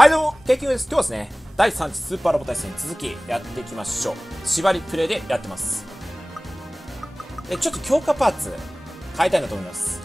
はいどうも、ケイキングです。今日はですね、第3次スーパーロボ対戦続きやっていきましょう。縛りプレイでやってます。で、ちょっと強化パーツ変えたいなと思います。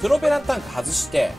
プロペラタンク外して、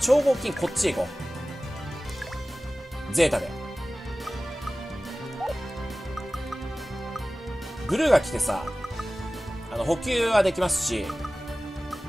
超合金こっちへ行こう。ゼータで。ブルーが来てさ、あの、補給はできますし、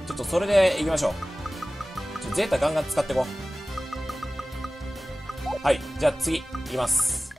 ちょっとそれで行きましょう。ちょゼータガンガン使っていこう。はい、じゃあ次、いきます。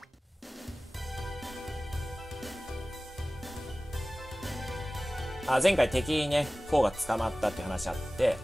あ、前回敵にね、4が捕まったって話あって、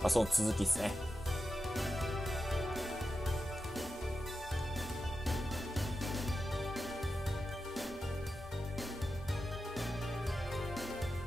まあ、その続きですね。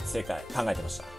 正解、考えてました。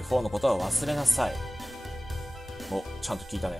く4のことは忘れなさい。お、ちゃんと聞いたね。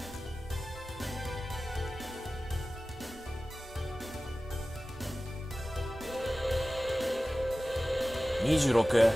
26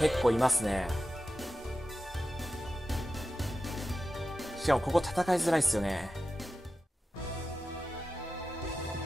結構いますねしかもここ戦いづらいっすよね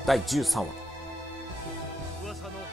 第13話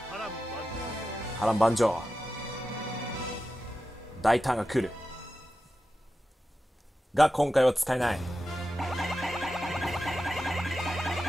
波乱万波乱万丈大胆が来る。が今回は使えない。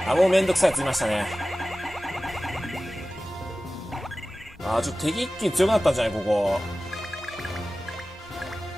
あもうめんどくさいやついましたね。あーちょっと敵一気に強くなったんじゃない？ここ。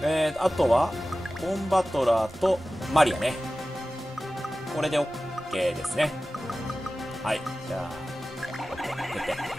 えー、あとはコンバトラーとマリアね。これで OK ですね。はい。じゃあ決定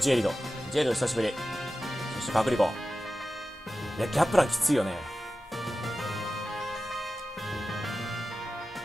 ジェリド。ジェリド久しぶり。そしてパプリコいやギャップランきついよね。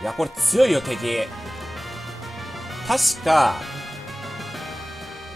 いやこれ強いよ敵。確か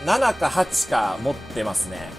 7か8か持ってますね。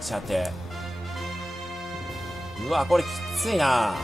射程。うわこれきついな。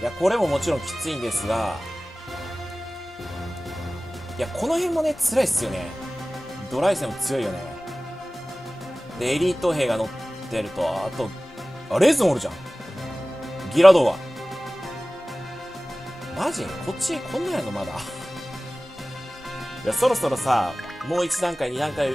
いやこれももちろんきついんですがいやこの辺もね辛いっすよね。ドライセンも強いよね。でエリート兵が乗ってるとあとあレーズンおるじゃん。ギラドは。マジ？こっちこんなんやのまだ。いやそろそろさもう1段階2段階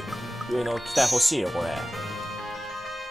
上の機体欲しいよこれ。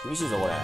厳しいぞこれ。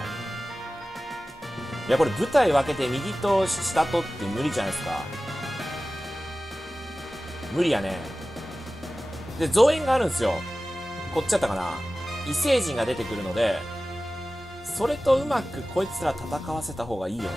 いやこれ舞台分けて右と下とって無理じゃないですか。無理やね。で増援があるんですよ。こっちだったかな。異星人が出てくるのでそれとうまくこいつら戦わせた方がいいよね。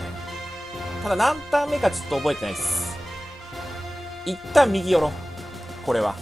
ただ何ターン目かちょっと覚えてないです。一旦右寄ろこれは。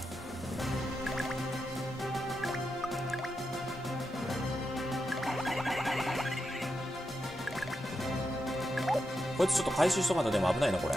こいつちょっと回収しとかんとでも危ないなこれ。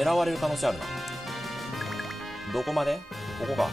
狙われる可能性あるな。どこまで？ここか。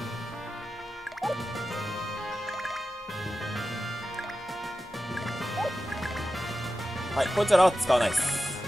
はいこいつらは使わないです。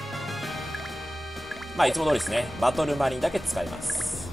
まあいつも通りですね。バトルマリンだけ使います。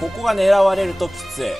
ここが狙われるときつい。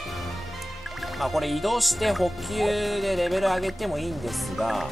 まあこれ移動して補給でレベル上げてもいいんですが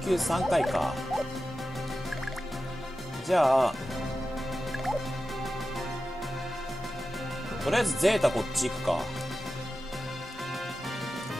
補給3回か。じゃあとりあえずゼータこっち行くか。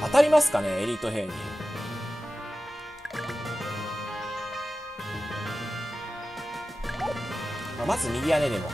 当たりますかねエリート兵に。まあまず右やねでも。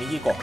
右行こう。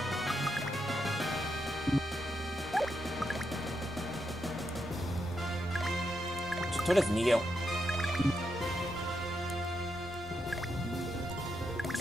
とりあえず逃げよう。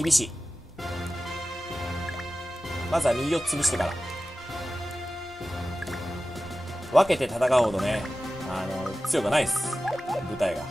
厳しいまずは右を潰してから。分けて戦うほどね。あの強くないです。舞台が。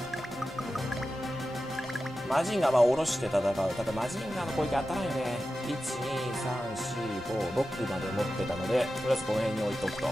マジンガーまあ下ろして戦う。ただマジンガーの攻撃当たらないね12345まで持ってたのでとりあえずこの辺に置いとくと。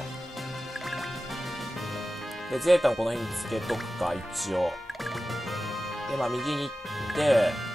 でゼータもこの辺につけとくか一応。でまあ右に行って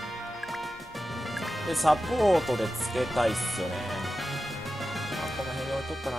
でサポートでつけたいっすよね。まあこの辺に置いとくかな。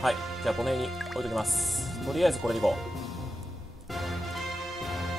はいじゃあこの辺に置いときます。とりあえずこれでいこう。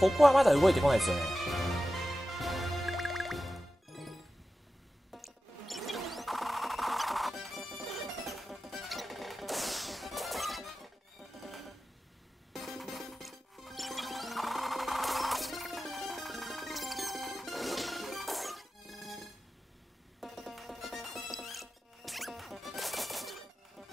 ここはまだ動いてこないですよね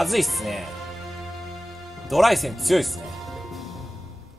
まずいっすね。ドライセン強いっすね。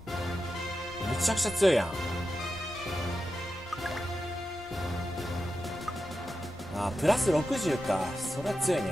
めちゃくちゃ強いやん。あプラス60か。それは強いね。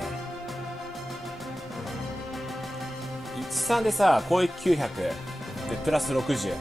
13でさ攻撃900でプラス60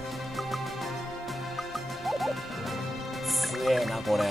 強えなこれ。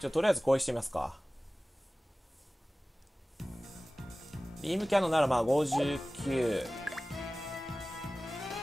じゃとりあえず攻撃してみますか。ビームキャノンならまあ59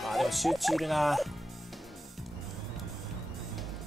まあでも集中いるな。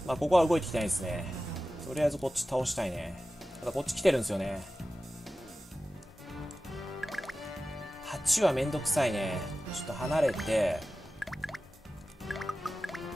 まあここは動いてきてないですね。とりあえずこっち倒したいね。ただこっち来てるんですよね。8はめんどくさいね。ちょっと離れて。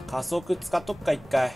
加速使っとくか一回。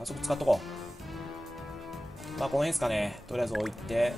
加速使っとこう。まあこの辺ですかね。とりあえず置いて。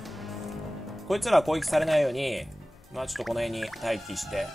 こいつらは攻撃されないようにまあちょっとこの辺に待機して。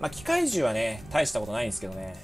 まあ機械銃はね大したことないんですけどね。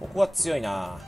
ここは強いな。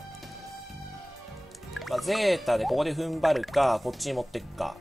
まあゼータでここで踏ん張るかこっちに持ってくか。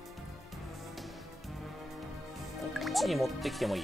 こっちに持ってきてもいい。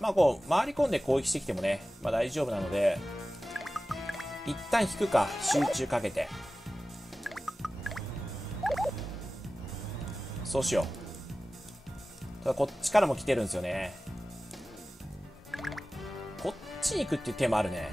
まあこう回り込んで攻撃してきてもね、まあ、大丈夫なので。一旦引くか集中かけて。そうしよう。ただこっちからも来てるんですよね。こっちに行くっていう手もあるね。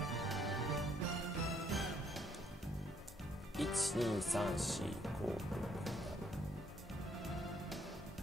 12345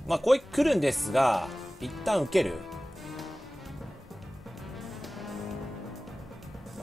まあこう来るんですが一旦受ける。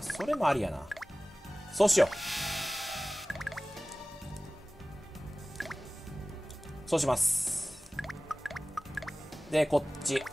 それもありやな。そうしよう。そうします。でこっち。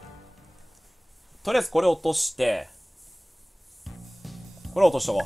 とりあえずこれ落としてこれ落としとこう。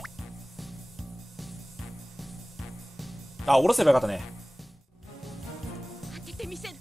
あ下ろせばよかったね。当ててみせる。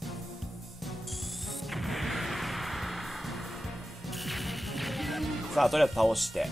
さあとりあえず倒して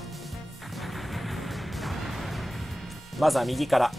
まずは右から。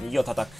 右を叩く。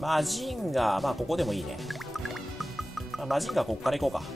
マジンガーまあここでもいいね、まあ、マジンガーこっから行こうか。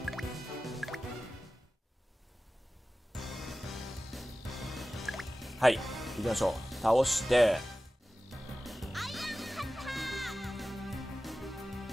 はい行きましょう。倒して。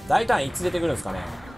大胆いつ出てくるんですかね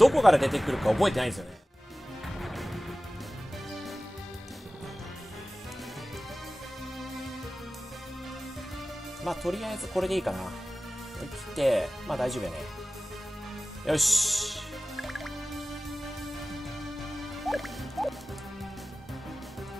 どこから出てくるか覚えてないんですよね。まあとりあえずこれでいいかな。来てまあ大丈夫やね。よし。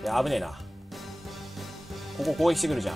いや危ねえな。ここ攻撃してくるじゃん。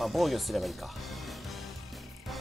まあ防御すればいいか。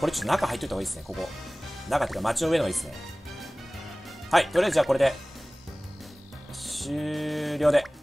これちょっと中入っといた方がいいですねここ。中っていうか街の上の方がいいですね。はいとりあえずじゃあこれで終了で。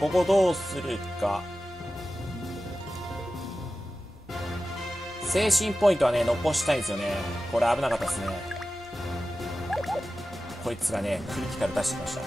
ここどうするか。精神ポイントはね残したいんですよね。これ危なかったですね。こいつがねクリティカル出してきました。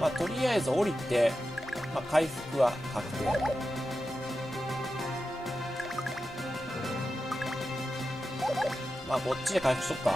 まあとりあえず降りて、まあ、回復は確定。まあこっちで回復しとくか。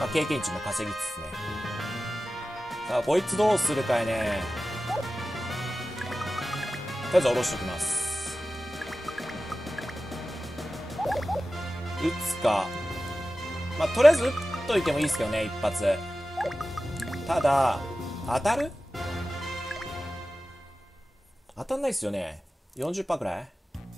まあ経験値も稼ぎつつね。さあこいつどうするかやね。とりあえず下ろしておきます。撃つか。まあとりあえず撃っといてもいいですけどね一発。ただ当たる？当たんないっすよね。40%くらい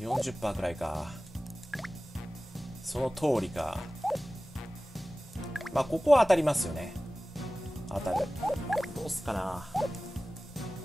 ？40%くらいか。その通りか。まあここは当たりますよね。当たる。どうすかな。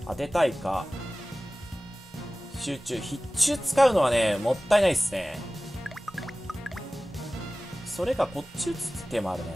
当てたいか。集中必中使うのはねもったいないっすね。それかこっち打つ手もあるね。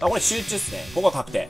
あこれ集中っすね。ここは確定。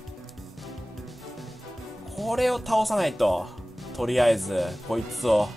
これを倒さないととりあえずこいつを。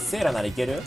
セーラならいける？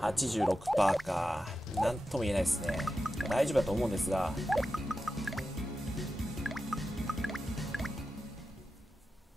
86%か。なんとも言えないですね。大丈夫だと思うんですが。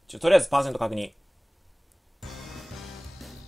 ちょとりあえずパーセント確認。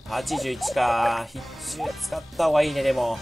81か。必中使った方がいいねでも。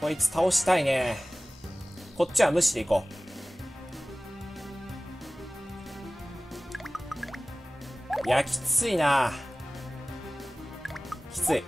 こいつ倒したいね。こっちは無視でいこう。いやきついな。つい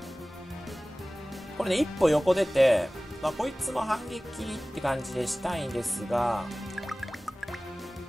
これね一歩横出てまあこいつも反撃って感じでしたいんですが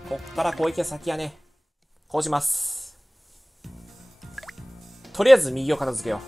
こっから攻撃は先やね講じます。とりあえず右を片付けよ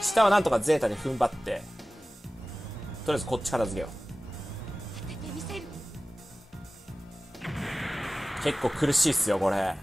う。下はなんとかゼータで踏ん張ってとりあえずこっち片付けよう。結構苦しいっすよこれ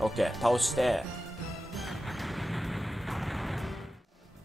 オッケー倒して。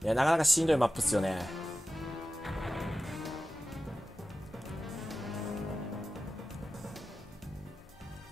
いやなかなかしんどいマップっすよね。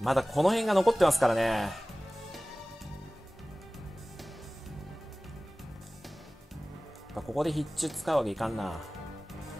まだこの辺が残ってますからね。ここで必中使うわけいかんな、ま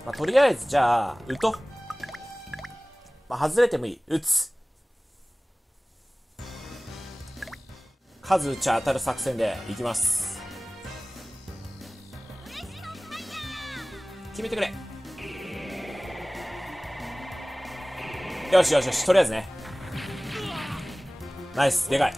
あ、とりあえずじゃあ打とう。まあ、外れてもいい。打つ。数打ち当たる作戦でいきます。決めてくれ。よしよしよし、とりあえずね。ナイス、でかい。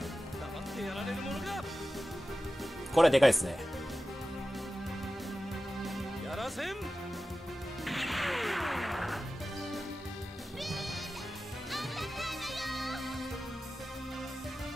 これはでかいですね。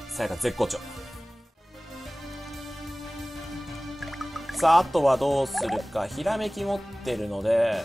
さやか絶好調。さあ、あとはどうするか。ひらめき持ってるので、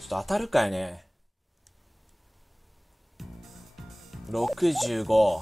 ちょっと当たるかいね。65。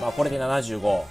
まあ、これで75。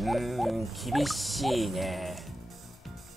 うーん、厳しいね。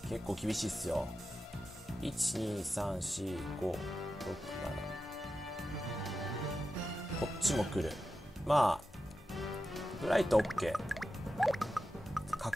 結構厳しいっすよ。1234567こっちも来る。まあブライト OK 隠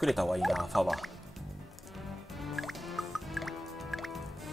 れた方がいいなファは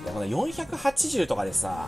いやこの480とかでさ、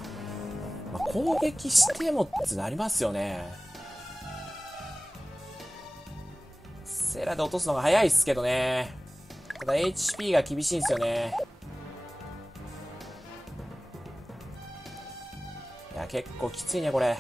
まあ、攻撃してもってなりますよね。セーラーで落とすのが早いっすけどね。ただ HP が厳しいんですよね。いや結構きついねこれ。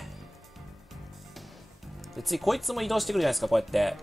で次こいつも移動してくるじゃないですかこうやって。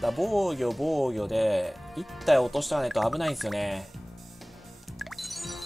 だ防御防御で1体落としとかないと危ないんですよね。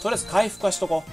とりあえず回復はしとこう。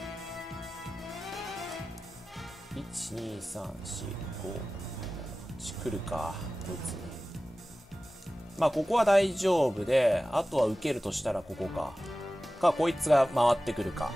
12345来るか。こいつに。まあここは大丈夫であとは受けるとしたらここか。かこいつが回ってくるか。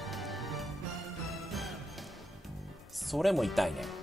それも痛いね。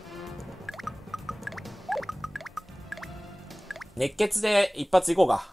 熱血で一発いこうか。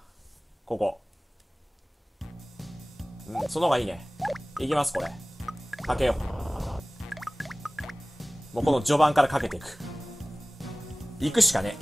ここ。うんその方がいいね。いきますこれ。かけよう。もうこの序盤からかけていく。行くしかね。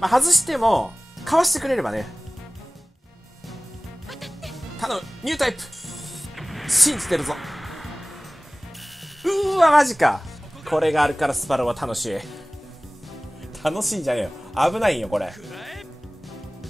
まあ外してもかわしてくれればね。頼むニュータイプ。信じてるぞ。うーわマジか。これがあるからスパロは楽しい。楽しいんじゃねえよ。危ないよこれ。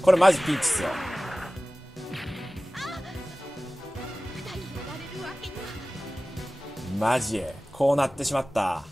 これマジピンチっすよ。マジ。こうなってしまった。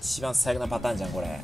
一番最悪なパターンじゃんこれ。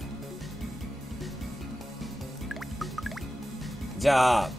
じゃあ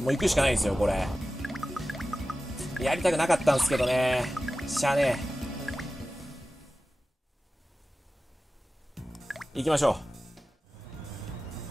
もう行くしかないですよこれ。やりたくなかったんですけどね。しゃあねえ。行きましょう。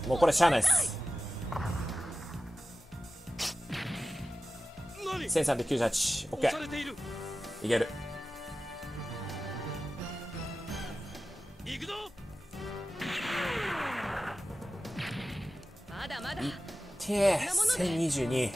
もうこれしゃあないっす。何？1398OK 押されていける。行くぞ！まだまだ。てえ1022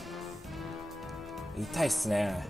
痛いっすね、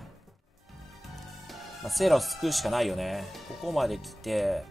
まあ、セーラを救うしかないよね。ここまで来て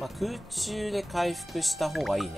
まあ空中で回復した方がいいね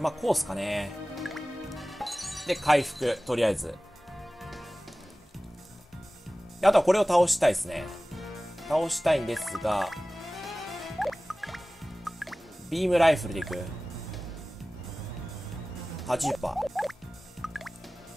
まあこうっすかねで回復とりあえずあとはこれを倒したいですね。倒したいんですが、ビームライフルでいく。80%。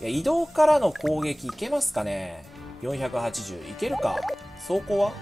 いや、移動からの攻撃いけますかね ?480。いけるか？走行は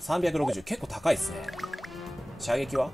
?360。結構高いですね。射撃は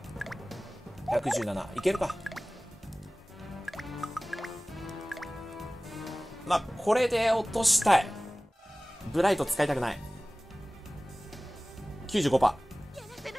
?117。いけるか？まあ、これで落としたい。ブライト使いたくない。95%。やらせな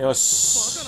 いよし。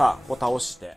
さあ、ここ倒して。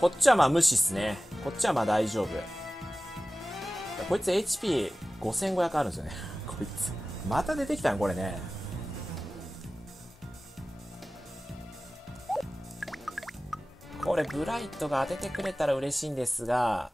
こっちはまあ無視っすね。こっちはまあ大丈夫。こいつ HP5500 あるんですよね。こいつ。また出てきたん？これね。これブライトが当ててくれたら嬉しいんですが、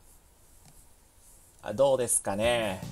あどうですかね。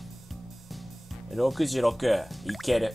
66いける。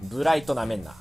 ブライトなめんな。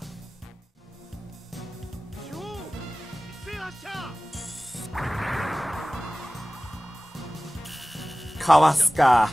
かわすか。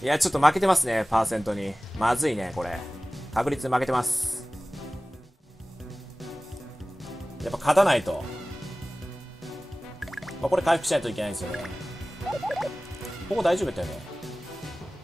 いや、ちょっと負けてますね、パーセントに。まずいね、これ。確率負けてます。やっぱ勝たないと。まあ、これ回復しないといけないんですよね。ここ大丈夫だったよね。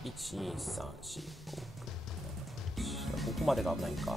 1、2、3、4、5、6、7、ここまでが危ないか。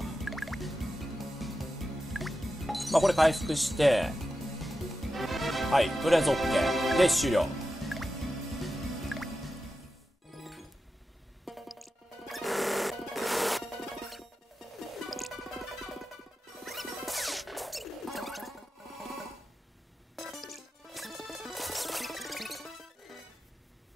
まあ、これ回復して、はい、とりあえず OK。で、終了。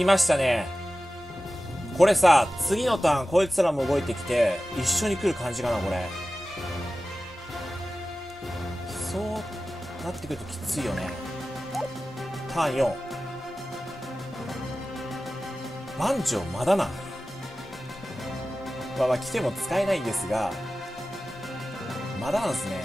来ましたね。これさ、次のターン、こいつらも動いてきて、一緒に来る感じかな、これ。そうなってくるときついよね。ターン4。バンジョーまだな。まあまあ来ても使えないんですが、まだなんですね。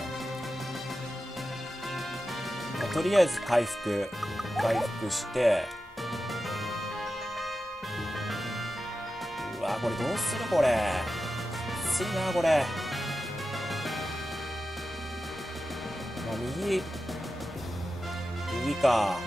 まあとりあえず回復、回復して、あこれどうするこれ。きついなこれ。まあ右。右か。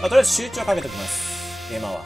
まあ、とりあえず集中はかけときます。エマは。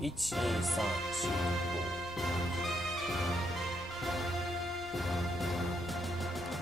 1 2 3 4 5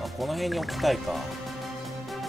まあ、この辺に置きたいか。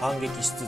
反撃しつつ。1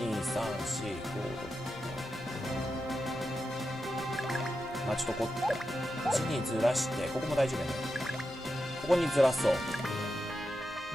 2 3 4 5 6まあちょっとこっちにずらしてここも大丈夫やねここにずらそう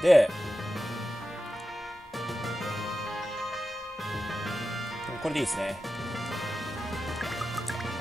でこれでいいですね。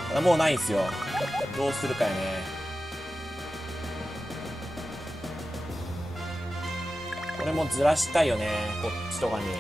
ただもうないんすよ。どうするかやね。これもずらしたいよね。こっちとかに。とり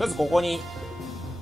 あえずここに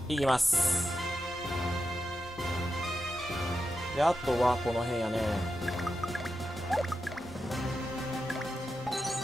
行きます。であとはこの辺やね。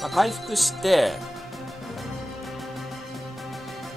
まあ、回復して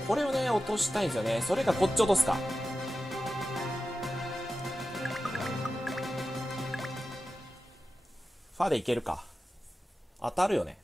これをね落としたいんですよね。それかこっち落とすか。ファでいけるか。当たるよね。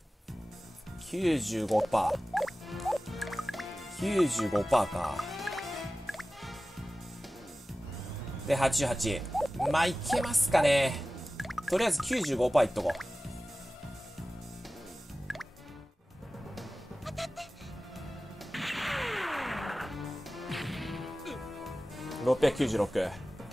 95%95% か。で88まあいけますかね。とりあえず95%いっとこ。う696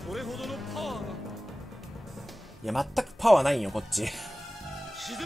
これほどのパワーがいや全くパワーないんよこっち。沈め。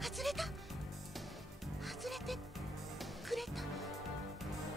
外れた。外れてくれ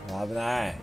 た。危ない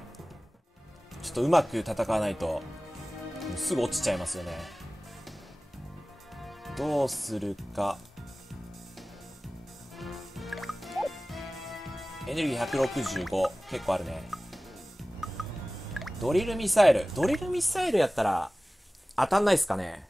とうまく戦わないとすぐ落ちちゃいますよね。どうするか。エネルギー165結構あるね。ドリルミサイル。ドリルミサイルやったら当たんないっすかね。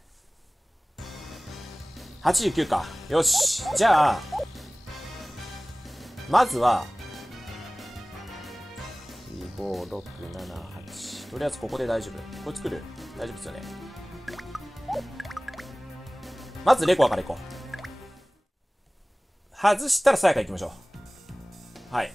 89か。よし。じゃあまずは5、6、7、8とりあえずここで大丈夫。これ作る？大丈夫ですよね。まずレコアからいこう。外したらさやか行きましょう。はい。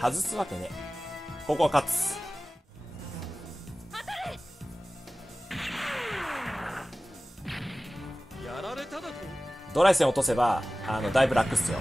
外すわけね。ここは勝つ。やられただと？ドライ線落とせばあのだいぶ楽っすよ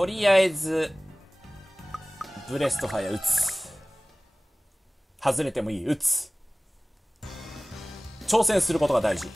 とりあえずブレストファイア打つ。外れてもいい。打つ。挑戦することが大事。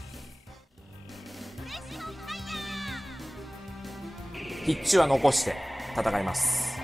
必中は残して戦います。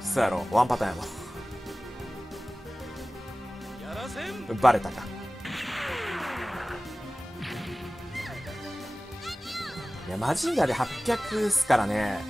そうやろワンパターンやろバレたかいやマジンガーで800っすからね。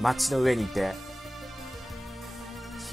街の上にいて。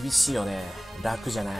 厳しいよね。楽じゃない。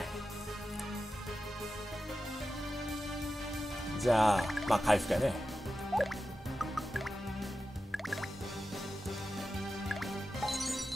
じゃあまあ回復やね。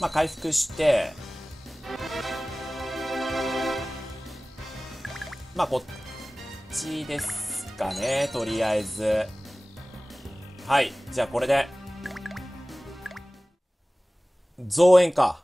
まあ回復して。まあこっちですかねとりあえず。はいじゃあこれで。増援か。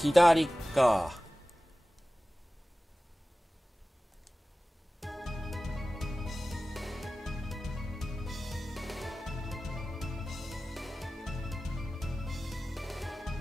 左か。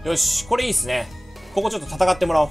よしこれいいっすね。ここちょっと戦ってもらおう。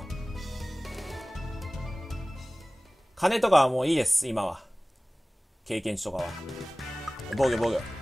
金とかはもういいです今は。経験値とかは。防御防御。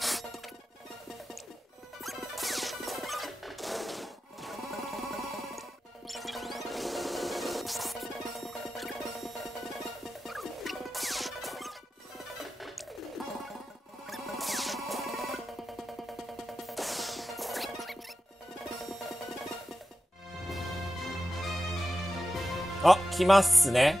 あ来ますね。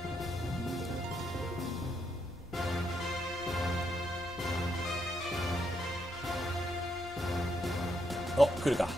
お来るか。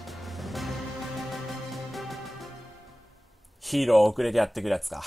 ヒーロー遅れてやってくるやつか。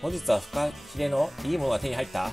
本日はフカヒレのいいものが手に入った？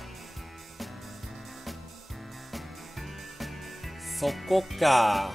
そこか。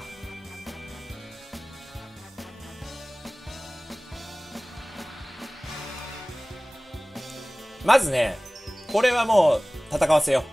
まずねこれはもう戦わせよ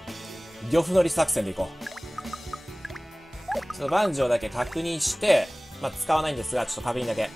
う。呂布乗り作戦でいこう。ちょっと万丈だけ確認してまあ使わないんですがちょっと確認だけ。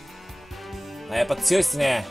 あやっぱ強いっすね。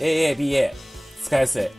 AABA 使いやすい。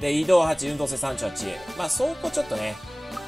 で移動8運動性38まあ走行ちょっとね、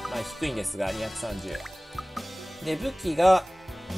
まあ、低いんですが230で武器が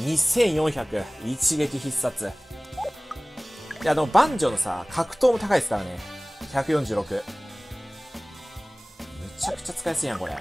2400一撃必殺。であのバンジョのさ格闘も高いですからね146むちゃくちゃ使いやすいやんこれ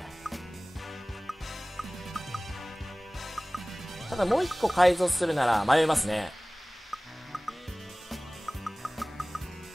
ただもう一個改造するなら迷いますね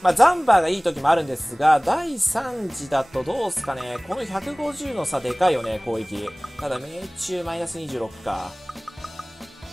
まあ、ザンバーがいい時もあるんですが、第3次だとどうすかね。この150の差でかいよね、攻撃。ただ、命中マイナス26か。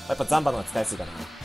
やっぱザンバーの方が使いやすいかな。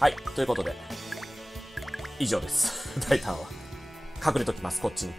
はい、ということで、以上です。大胆は。隠れときます、こっちに。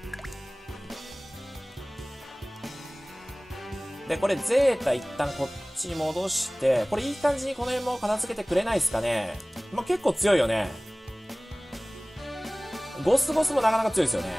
で、これ、ゼータ一旦こっちに戻して、これいい感じにこの辺も片付けてくれないですかね。まあ、結構強いよね。ゴスゴスもなかなか強いですよね。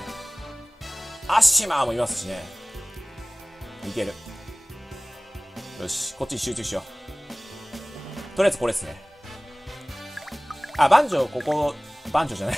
アッシマーもいますしね。いける。よし、こっちに集中しよう。とりあえずこれですね。あ、バンジョー、ここ、バンジョーじゃない。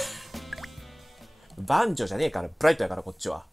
バンジョーじゃねえから、ブライトやから、こっちは。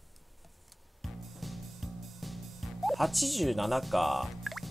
87か。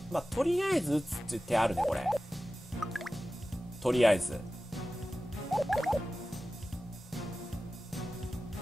まあ、とりあえず打つって手あるね、これ。とりあえず。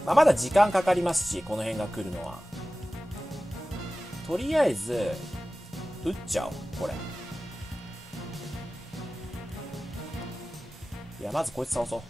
まあ、まだ時間かかりますし、この辺が来るのは。とりあえず、打っちゃおう、これ。いや、まずこいつ倒そう。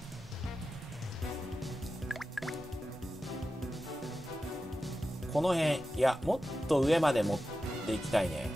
この辺、いや、もっと上まで持っていきたいね。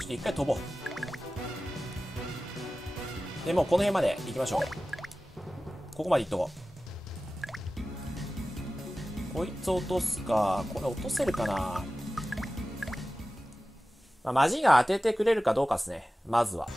ちょっと一回飛ぼう。で、もうこの辺まで行きましょう。ここまで行っとこう。こいつ落とすか。これ落とせるかな。まあ、マジが当ててくれるかどうかですね。まずは。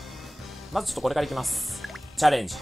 まずちょっとこれからいきます。チャレンジ。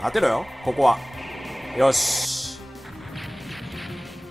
当てろよ、ここは。よし。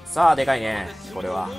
さあ、でかいね。これは。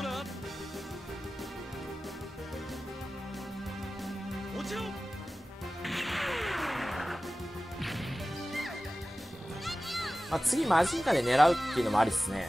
まあ、次マジンカで狙うっていうのもありっすね。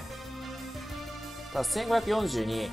ただ1542。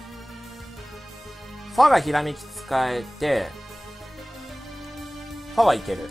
ファがひらめき使えて、ファはいける。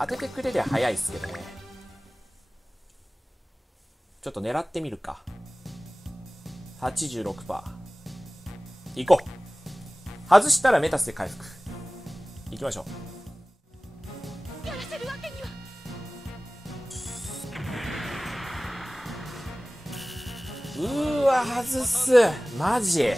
当ててくれりゃ早いっすけどね。ちょっと狙ってみるか。86%。行こう。外したらメタスで回復。行きましょう。うーわ外すマジ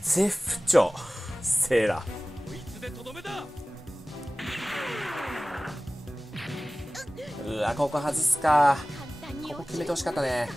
絶不調セーラうわここ外すか。ここ決めてほしかったね。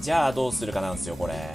じゃあどうするかなんですよこれ。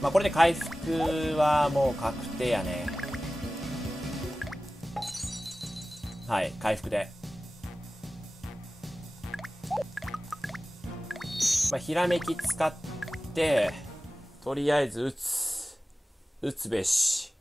まあこれで回復はもう確定やね。はい回復で。まあひらめき使ってとりあえず打つ。打つべし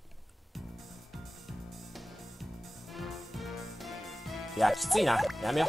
いやきついな。やめよ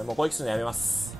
う。もう攻撃するのやめます。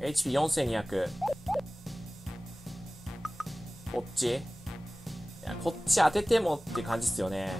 HP4200 こっち？いやこっち当ててもって感じっすよね。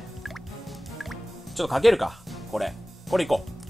ちょっとかけるか。これ。これいこう。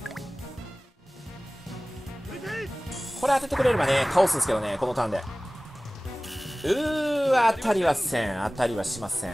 これ当ててくれればね倒すんですけどねこのターンで。うーわ当たりはせん。当たりはしません。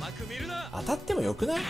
甘く見るな。当たってもよくない？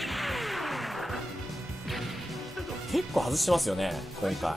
結構外してますよね今回。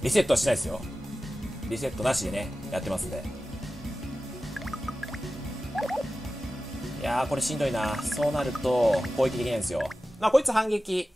リセットはしないですよ。リセットなしでねやってますんで。いやーこれしんどいな。そうなると攻撃できないんですよ。まあこいつ反撃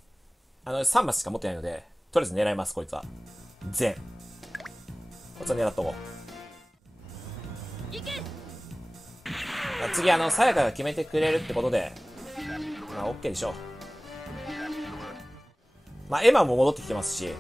あの3マスしか持ってないのでとりあえず狙いますこいつは。全。こいつは狙っとこう。あ次あのさやかが決めてくれるってことでまあ OK でしょう。まあエマも戻ってきてますし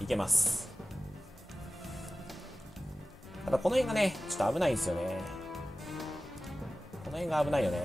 いけます。ただこの辺がねちょっと危ないんですよね。この辺が危ないよね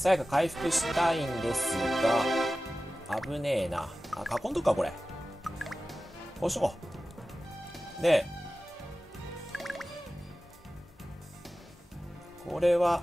さやか回復したいんですが危ねえな。あ囲んどくかこれ。こうしとこう。でこれは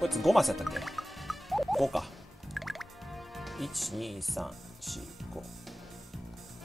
こいつ5マスやったっけ？5か。12345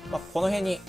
まあこの辺に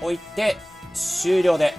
置いて終了で。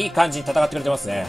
いい感じに戦ってくれてますね。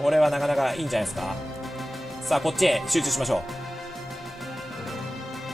これはなかなかいいんじゃないですか。さあこっちへ集中しましょう。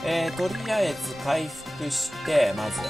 えー、とりあえず回復してまず。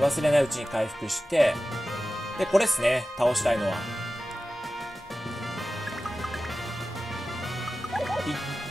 忘れないうちに回復してでこれっすね。倒したいのは。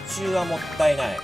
一中はもったいない。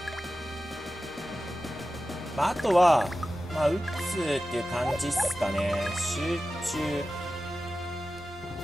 まあ、あとはまあ、打っっていう感じっすかね。集中。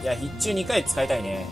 いや、必中2回使いたいね。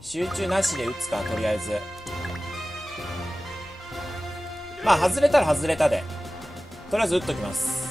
集中なしで打つか、とりあえず。まあ、外れたら外れたで。とりあえず打っときます。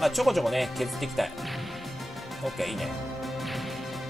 まあ、ちょこちょこね、削っていきたい。オッケー、いいね。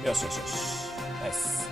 よしよしよし。ナイス。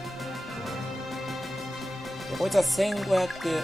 こいつは1500、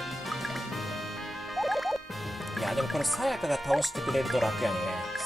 や、でもこれ、さやかが倒してくれると楽やね。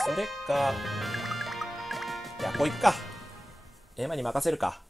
それか、いや、こういくか。エマに任せるか。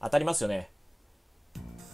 当たりますよね。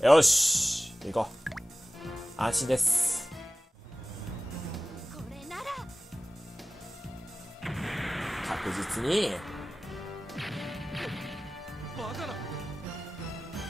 よし行こう。安心です。これなら確実に、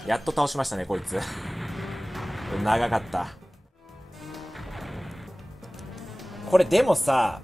やっと倒しましたね、こいつ。長かった。これでもさ、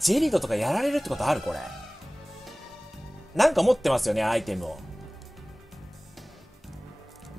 ジェリドとかやられるってことあるこれ。なんか持ってますよね、アイテムを。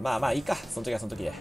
まあまあいいか、その時はその時で。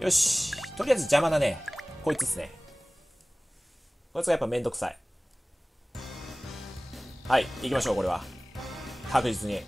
よし。とりあえず邪魔だね。こいつっすね。こいつがやっぱめんどくさい。はい、行きましょう、これは。確実に。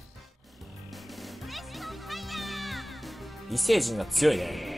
異星人が強いね。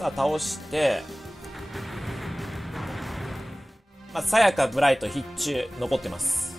さあ、倒して、まあ、さやか、ブライト、必中、残ってます。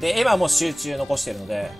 で、エヴァも集中残してるので、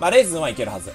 まあ、レーズンはいけるはず。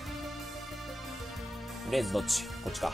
レーズンどっち？こっちか。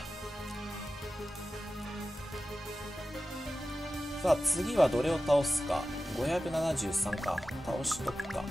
さあ、次はどれを倒すか。573か倒しとくか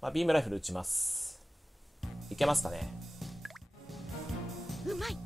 まあビームライフル撃ちますいけますかねうまい。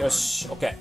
よし OK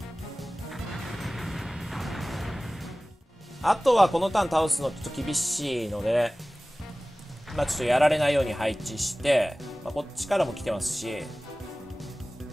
あとはこのターン倒すのちょっと厳しいのでまあちょっとやられないように配置して、まあ、こっちからも来てますし、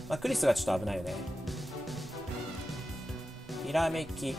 まあ、クリスがちょっと危ないよね。ひらめき。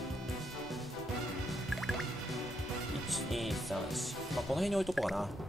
1234まあこの辺に置いとこうかな。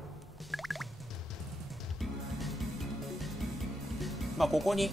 まあここに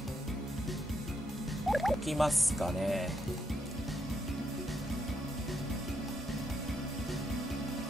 置きますかね。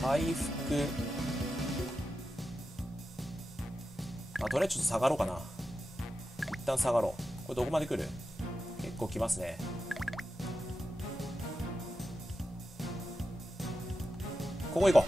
回復。まあとりあえずちょっと下がろうかな。一旦下がろう。これどこまで来る？結構来ますね。ここ行こ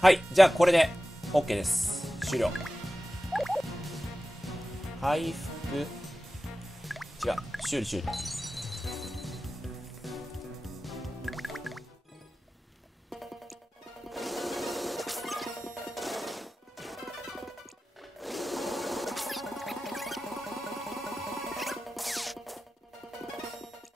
う。はいじゃあこれで OK です。終了。回復。違う。修理修理。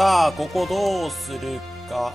さあここどうするか。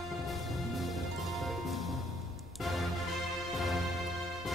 さ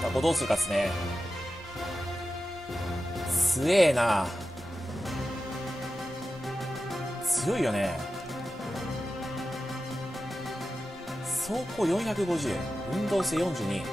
あここどうするかですね。強えな。強いよね。走行450運動性42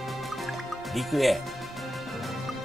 陸 A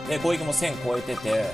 で攻撃も1000超えてて、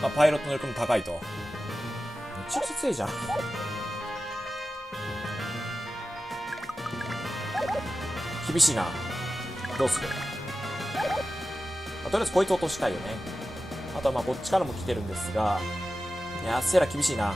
まあ、パイロットの力も高いと。強いじゃん。厳しいな。どうする、まあとりあえずこいつ落としたいよね。あとはまあこっちからも来てるんですが。いやセーラ厳しいな。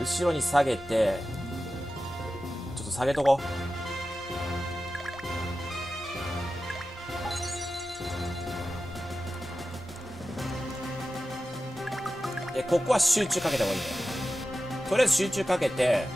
後ろに下げてちょっと下げとこう。ここは集中かけた方がいいね。とりあえず集中かけて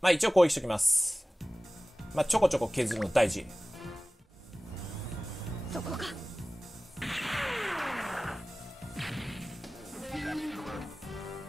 まあ一応攻撃しときます。まあちょこちょこ削るの大事。そこか。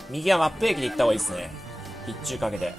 右はマップ駅で行った方がいいですね。一中かけて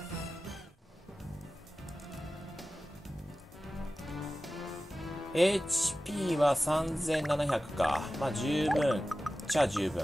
HP は3700か。まあ十分。じゃあ十分。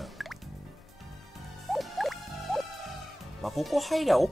まあここ入りゃ OK っ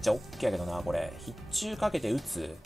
ちゃ OK やけどなこれ。必中かけて撃つ。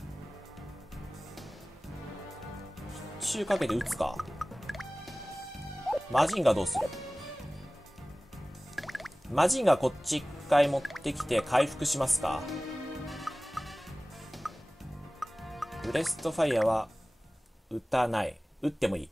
必中かけて撃つか。マジンガどうする？マジンガこっち一回持ってきて回復しますか。ブレストファイヤーは撃たない。撃ってもいい。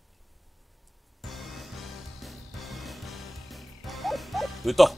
撃とう。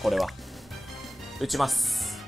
これは。撃ちます。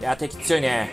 いや敵強いね。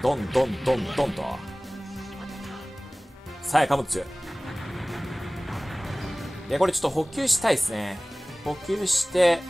ドンドンドンドンと。さやかも強い。いやこれちょっと補給したいですね。補給して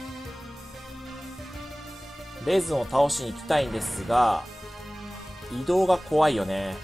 レーズンを倒しに行きたいんですが移動が怖いよね。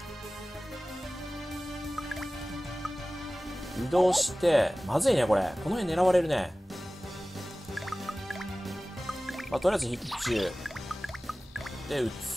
移動してまずいねこれ。この辺狙われるね。まあとりあえず必中で撃つ。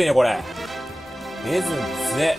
きっついねこれ。レズンつえ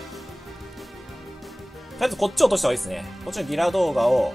とりあえずこっち落とした方がいいですね。こっちのギラ動画を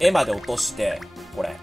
絵まで落としてこれ。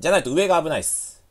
じゃないと上が危ないっす。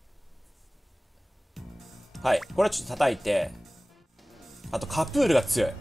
はい。これはちょっと叩いて。あとカプールが強い。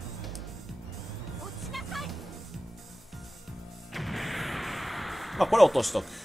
まあこれ落としとく。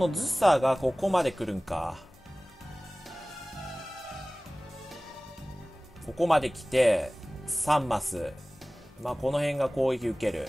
のズサがここまで来るんか。ここまで来て3マス。まあこの辺が攻撃受ける。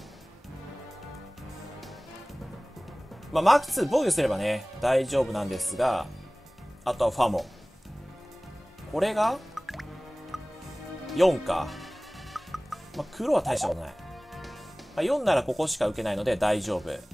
まあマーク2防御すればね大丈夫なんですがあとはファモ。これが4か。まあ黒は大したことない、まあ、4ならここしか受けないので大丈夫。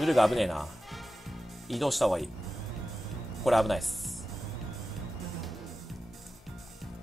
ルルが危ねえな。移動した方がいい。これ危ないっす。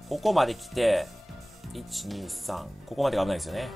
ここまで来て123ここまでが危ないですよね。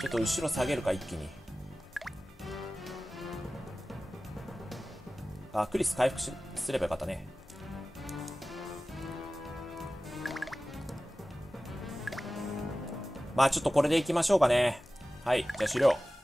ちょっと後ろ下げるか一気に。あクリス回復しすればよかったね。まあちょっとこれでいきましょうかね。はいじゃあ終了。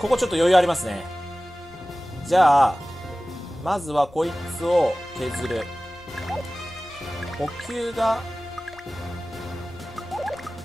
ここちょっと余裕ありますね。じゃあまずはこいつを削る。補給が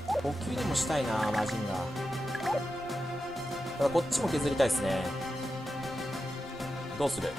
補給でもしたいなマジンが。ただこっちも削りたいですね。どうする？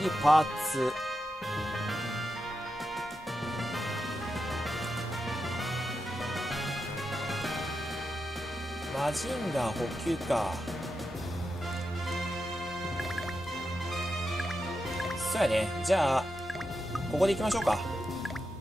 次パーツ。マジンガー補給か。そうやね。じゃあここで行きましょうか。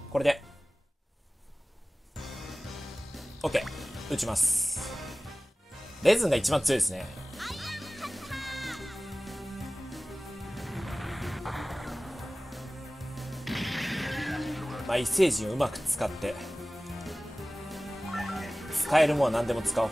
これで。OK 撃ちます。レズンが一番強いですね。異星人をうまく使って使えるものは何でも使おう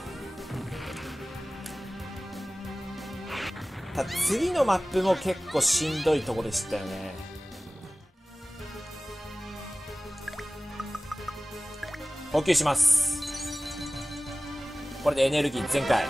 た次のマップも結構しんどいとこでしたよね補給しますこれでエネルギー全開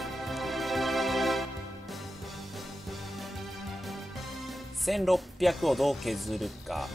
1600をどう削るか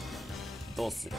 どうする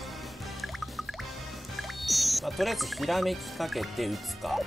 まあ、とりあえずひらめきかけて打つか。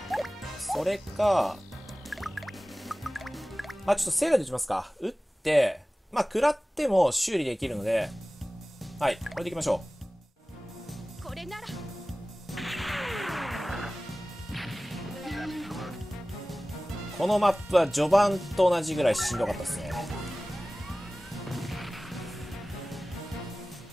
それかまあちょっとセールで打ちますか。打ってまあ食らっても修理できるので。はいこれでいきましょこれなら。うこのマップは序盤と同じぐらいしんどかったですね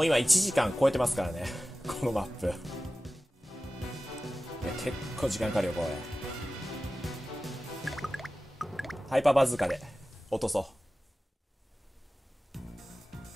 もう今1時間超えてますからね。このマップ。いや結構時間かかるよこれ。ハイパーバズーカで。落とそう。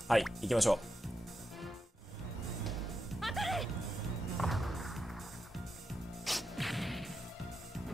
はい行きましょ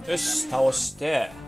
う。よし倒して。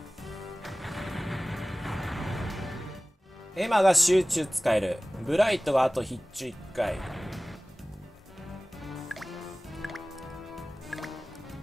エマが集中使える。ブライトがあと必中1回。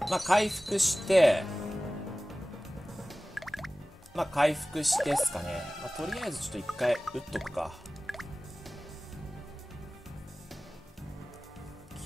まあ回復してまあ回復してですかね、まあ、とりあえずちょっと1回打っとくか。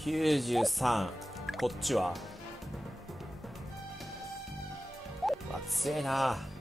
93こっちは？わ強えな。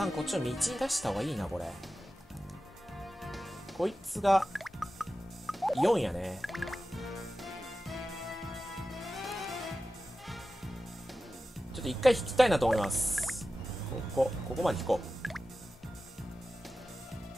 旦こっちの道に出した方がいいなこれ。こいつが4やね。ちょっと一回引きたいなと思います。ここここまで引こう。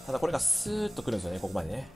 ただこれがスーッとくるんですよねここまでね。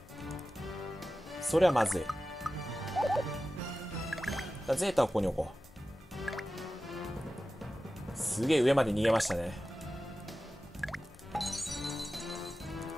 それはまずい。ゼータをここに置こう。すげえ上まで逃げましたね。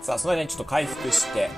さあその間にちょっと回復して。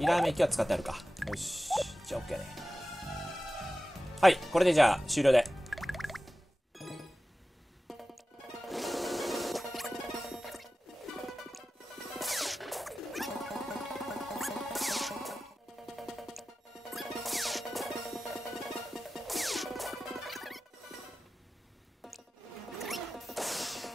ひらめきは使ってあるか。よし。じゃあ OK ね。はい。これでじゃあ終了で。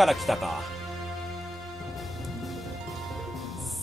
から来たか。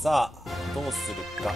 さあどうするか。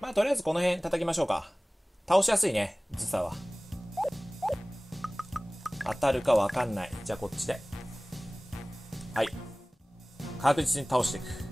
まあとりあえずこの辺叩きましょうか。倒しやすいねズサは。当たるかわかんない。じゃあこっちで。はい。確実に倒していく。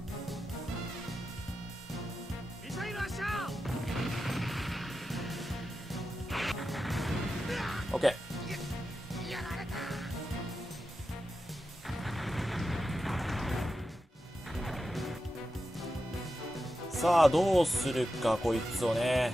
さあどうするかこいつをね。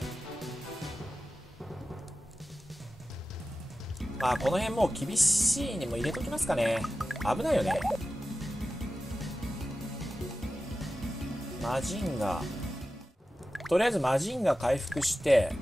まあこの辺もう厳しいにも入れときますかね。危ないよね。マジンガ。とりあえずマジンガ回復して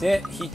で必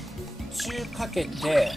中かけて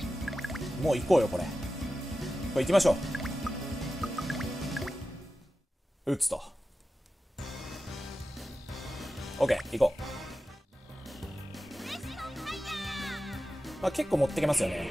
もう行こうよこれ。これ行きましょう。打つと。OK 行こう。まあ結構持ってけますよね。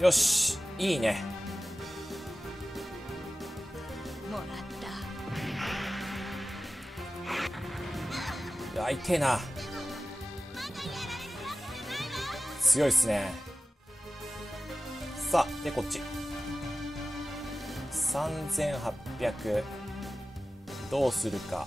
よしいいね。ったいな。強いっすね。さあでこっち。3800どうするか。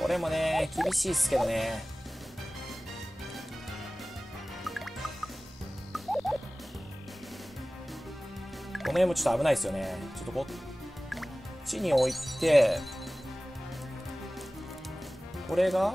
これもね厳しいっすけどね。この辺もちょっと危ないですよね。ちょっとこっに置いてこれが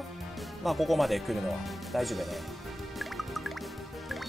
まあここまで来るのは大丈夫やね。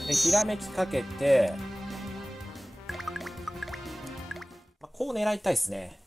でひらめきかけて、まあ、こう狙いたいですね。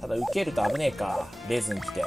ただ受けると危ねえか。レーズン来て。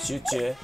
集中。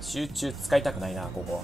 集中使いたくないなここ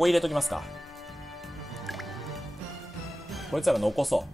ここ入れときますか？こいつら残そ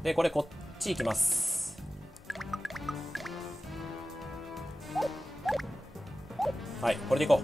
う。でこれこっち行きます。はいこれでいこう。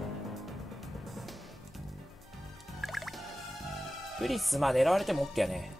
プリスまあ狙われても OK やね。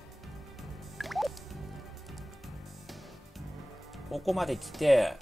ここまで来て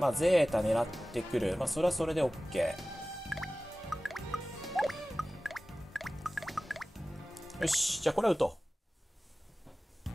まあゼータ狙ってくる。まあそれはそれで OK よしじゃあこれは打とう。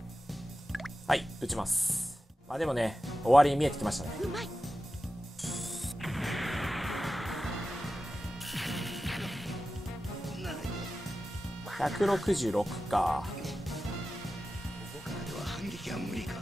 はい打ちます。まあでもね終わりに見えてきましたね。うまい。166かここか。らでは反撃は無理か。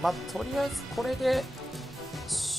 まあとりあえずこれで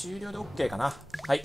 終了で OK かな。はい。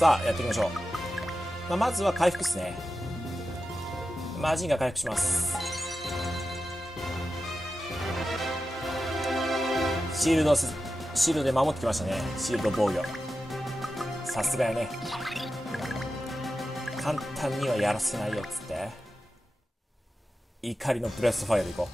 さあやっていきましょう、まあ、まずは回復っすね。マジンが回復します。シールドシールドで守ってきましたね。シールド防御。さすがやね。簡単にはやらせないよっつって。怒りのブレストファイアでいこ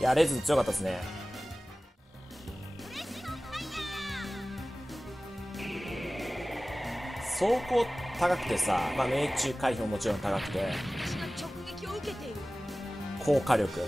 う。いやレズ強かったですね。走行高くてさ、まあ、命中回避ももちろん高くて私が直撃を受けている。高火力。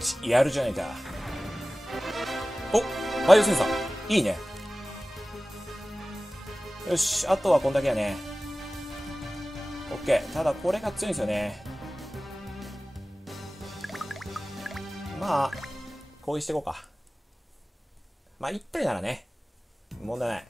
ちやるじゃないか。おバイオセンサー。いいね。よしあとはこんだけやね。オッケー。ただこれが強いんですよね。まあ攻撃していこうかまあ1体ならね問題ない。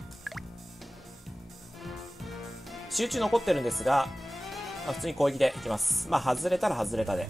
集中残ってるんですが、まあ、普通に攻撃でいきます。まあ外れたら外れたで。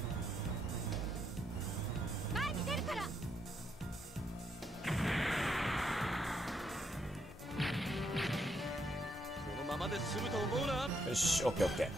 よしオッケーオッケー。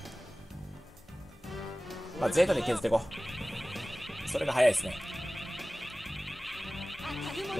まあゼータで削っていこう。それが早いですね。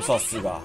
さすが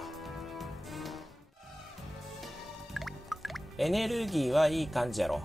エネルギーはいい感じやろ。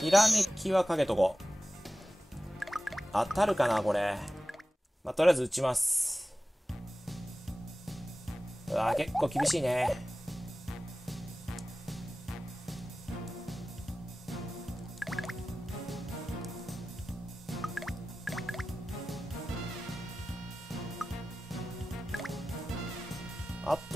ひらめきはかけとこう。当たるかなこれ。まあ、とりあえず打ちます。うわ結構厳しいね。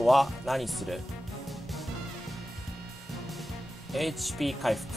あとは何する？HP 回復。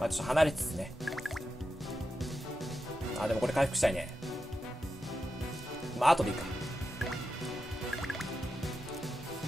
まあちょっと離れつつね。あでもこれ回復したいね。まあ後でいいか。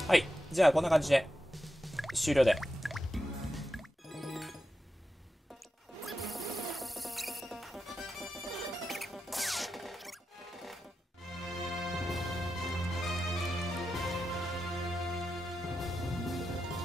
はい。じゃあこんな感じで終了で。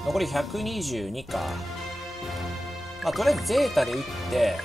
残り122か。まあとりあえずゼータで打って。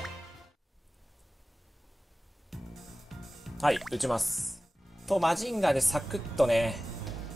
はい打ちます。とマジンガーでサクッとね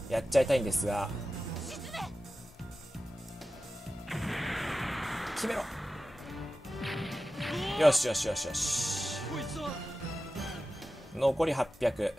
やっちゃいたいんですが。決めろ。よしよしよしよし。残り800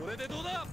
これでどうだ？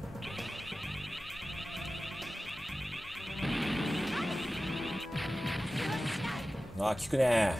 あ効くね。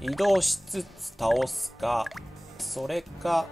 移動しつつ倒すかそれか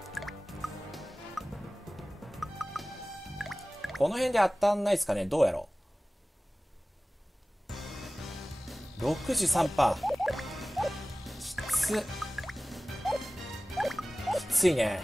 この辺で当たんないですかね。どうやろう。63%きつ。きついね。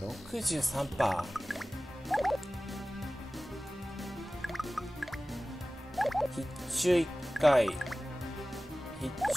63%必中1回。必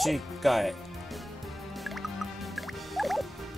中1回。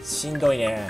しんどいね。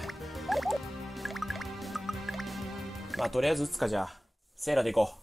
まあとりあえず打つかじゃあ。セーラでいこ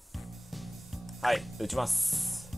う。はい打ちます。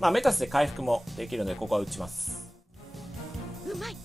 まあメタスで回復もできるのでここは打ちます。うまい。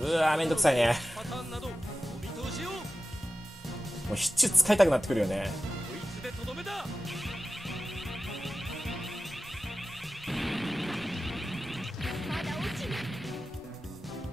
うわーめんどくさいね。もう必中使いたくなってくるよねとどめだ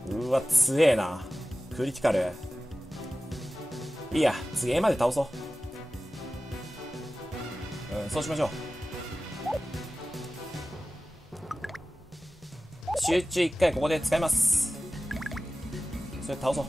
うわ強えな。クリティカル。いいや次 A まで倒そう。うんそうしましょう。集中1回ここで使います。それ倒そう。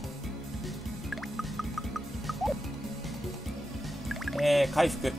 えー、回復。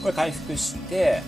これ回復して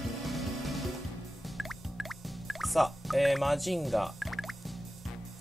さあ、えー、マジンガ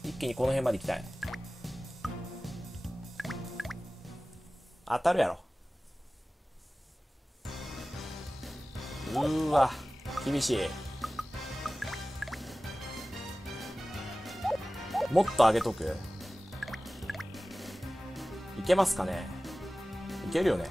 一気にこの辺まで行きたい。当たるやろ。うーわ厳しい。もっと上げとく？いけますかね？いけるよね。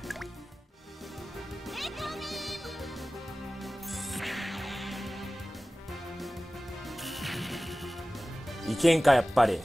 けんかやっぱり。い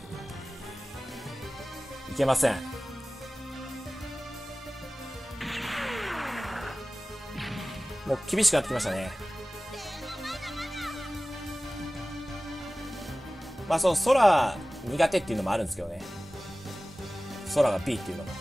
けません。もう厳しくなってきましたね。まあその空苦手っていうのもあるんですけどね。空が B っていうのも。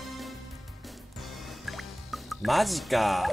マジか。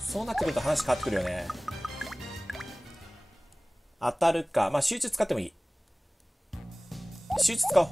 そうなってくると話変わってくるよね。当たるか。まあ集中使ってもいい。集中使おう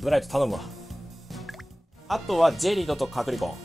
ブライト頼むわ。あとはジェリドとカクリコ。ン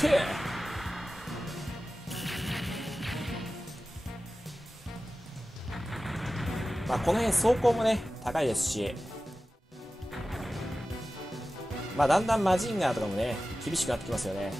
て。まあこの辺走行もね高いですし。まあだんだんマジンガーとかもね厳しくなってきますよね。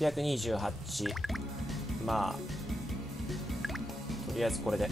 828まあとりあえずこれで。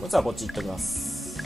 こいつはこっち行っときます。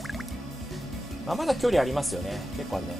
まあまだ距離ありますよね。結構あるね。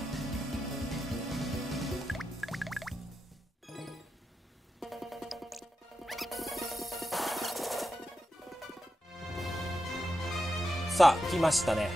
さあ来ましたね。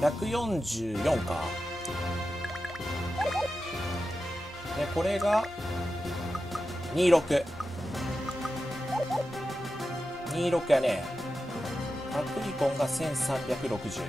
144か。これが2626やね。カプリコンが1360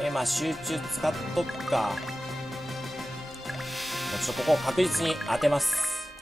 えまあ集中使っとくか。もうちょっとここ確実に当てます。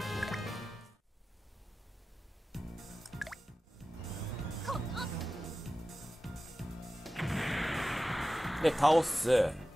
で倒す。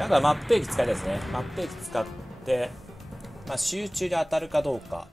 であとはマップ兵器使いたいですね。マップ兵器使って、まあ、集中で当たるかどうか。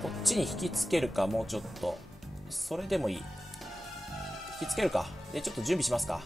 こっちに引きつけるかもうちょっと。それでもいい。引きつけるか。でちょっと準備しますか。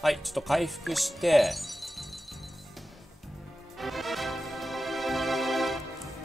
はいちょっと回復して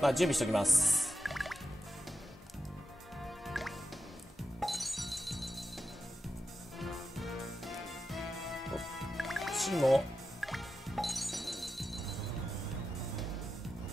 あ準備しておきます。こっちも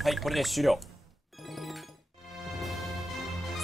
はいこれで終了。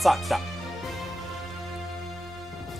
さあ来た。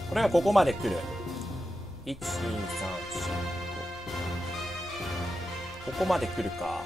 これがここまで来る。1 2 3 4 5ここまで来るか。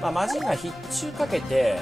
まあマジンが必中かけて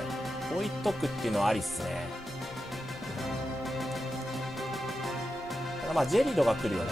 置いとくっていうのはありっすね。ただまあジェリドが来るよね。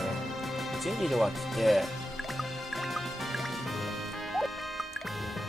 ジェリドが来て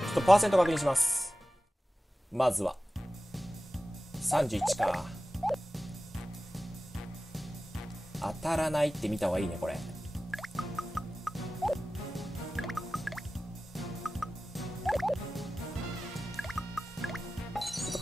ちょっとパーセント確認します。まずは。31か。当たらないって見た方がいいねこれ。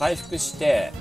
回復して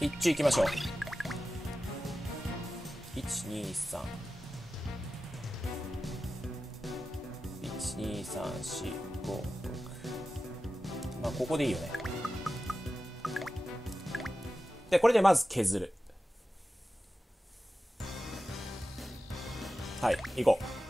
一中いきましょう。123 1 2 3 4 5 6まあここでいいよね。でこれでまず削る。はい行こう。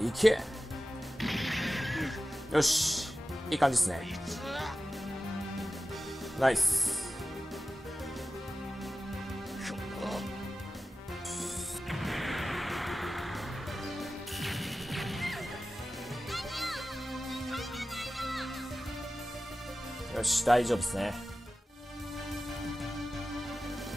いけ。よし。いい感じですね。ナイス。よし大丈夫ですね。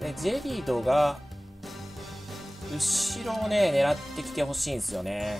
でジェリードが後ろをね狙ってきてほしいんですよね。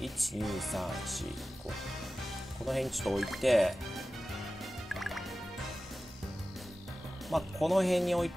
12345この辺にちょっと置いて。まあこの辺に置い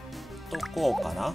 とこうかな。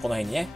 この辺にね。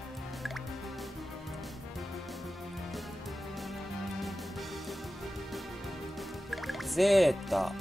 ゼータ。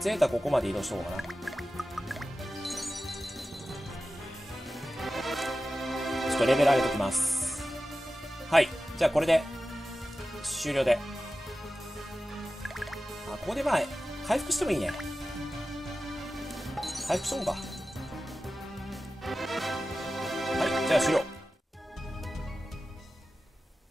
ゼータここまで移動しとこうかな。とレベル上げときます。はい。じゃあこれで終了で。あここでまあ回復してもいいね。回復しとこうか。はい。じゃあ終了。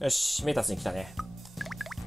よし、メタスに来たね。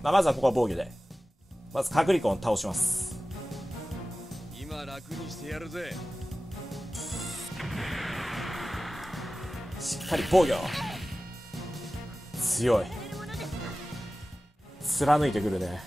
まあ、まずはここは防御で。まず、カクリコン倒します。今楽にしてやるぜ。かなり防御強い。貫いてくるね。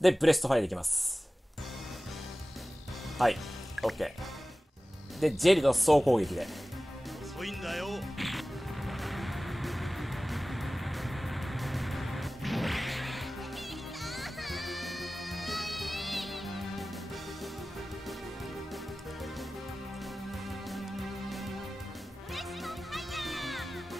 で、ブレストファイでいきます。はい、OK。で、ジェリの総攻撃で。遅いんだよ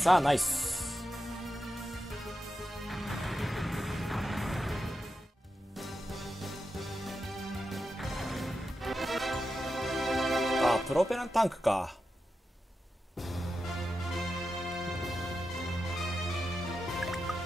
さあ、ナイス。あ、プロペラタンクか。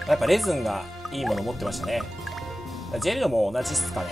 やっぱレズンがいいもの持ってましたね。ジェルドも同じっすかね。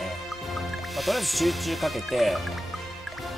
まあ、とりあえず集中かけて、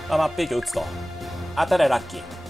まあ、マップ影響打つと。当たりゃラッキー。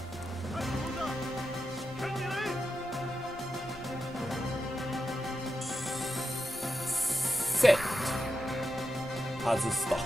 セット外すと。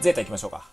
ゼータ行きましょうか。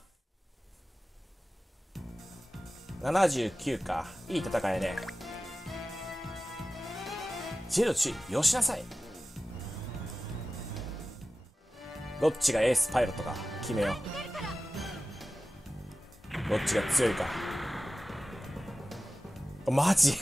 79か。いい戦いね。ジェロチよしなさい。どっちがエースパイロットか。決めよう。どっちが強いか。マジ。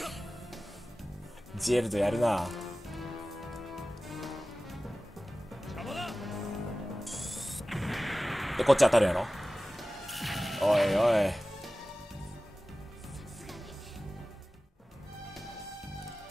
ジェルドやるな。こっち当たるやろ？おいおい。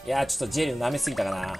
いやーちょっとジェル舐めすぎたかな。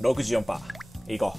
64%いこ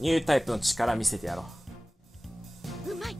う。ニュータイプの力見せてやろう。まい。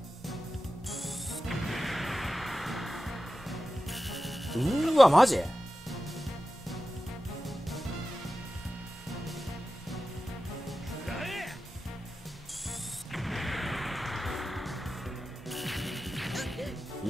ううーわマジ？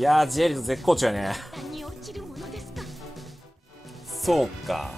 やージェリーと絶好調やね。そうか。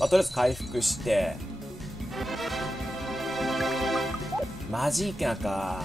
まあとりあえず回復して。マジーキャか。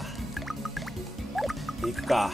行くか。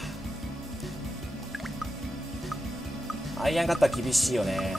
アイアンカッター厳しいよね。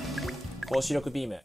高視力ビーム。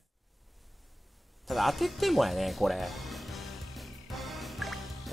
ただ当ててもやねこれ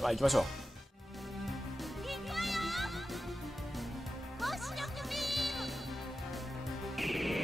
まあ行きましょう。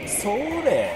それ。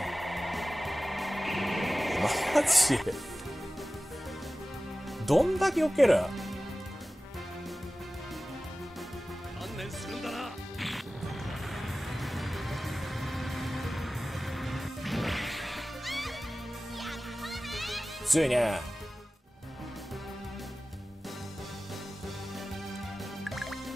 マジどんだけ避ける？観念するんだな。強いね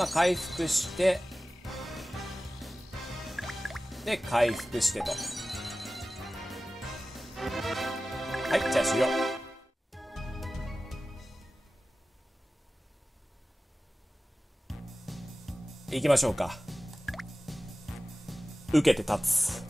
まあ回復してで回復してと。はいじゃあ終了。行きましょうか。受けて立つ。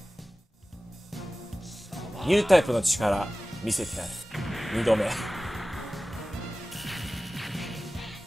ニュータイプの力見せてやる。2度目。い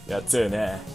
や強いね。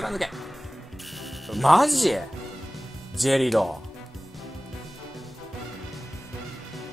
貫け。マジ？ジェリド。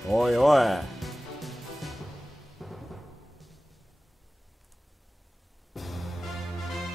おいおい。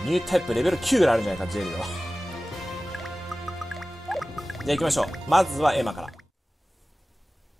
ニュータイプレベル9ぐらいあるんじゃないかジェリド。じゃあ行きましょう。まずはエマから。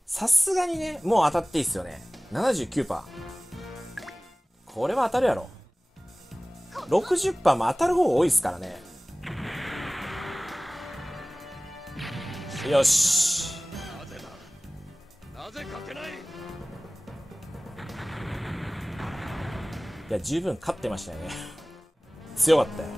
さすがにねもう当たっていいっすよね。79%これは当たるやろ。60%も当たる方多いっすからね。よし。なぜだ？なぜ勝てない？いや十分勝ってましたよね。強かったよ。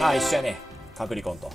ああ一緒やね。カクリコンと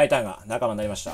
大胆が仲間になりました。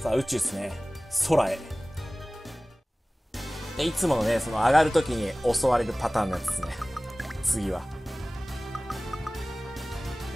さあ宇宙ですね。空へ。でいつものねその上がるときに襲われるパターンのやつですね。次は。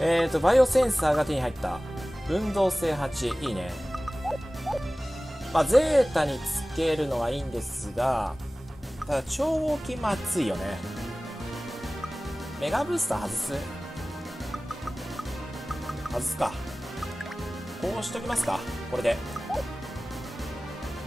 えーとバイオセンサーが手に入った運動性8いいね。まあゼータにつけるのはいいんですがただ超大きま熱いよね。メガブースター外す？外すか。こうしときますか。これで。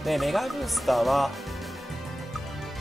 でメガブースターは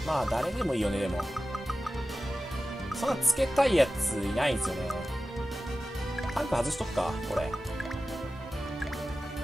まあ誰でもいいよねでも。そんなつけたいやついないんですよね。ンク外しとくかこれ。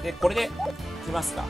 でこれできますか。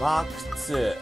マーク2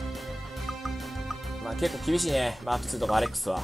まあ結構厳しいね。マーク2とかアレックスは。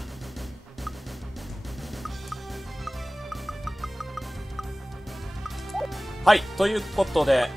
はいということで、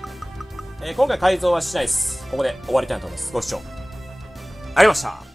えー今回改造はしないです。ここで終わりたいと思います。ご視聴。ありがとうございました。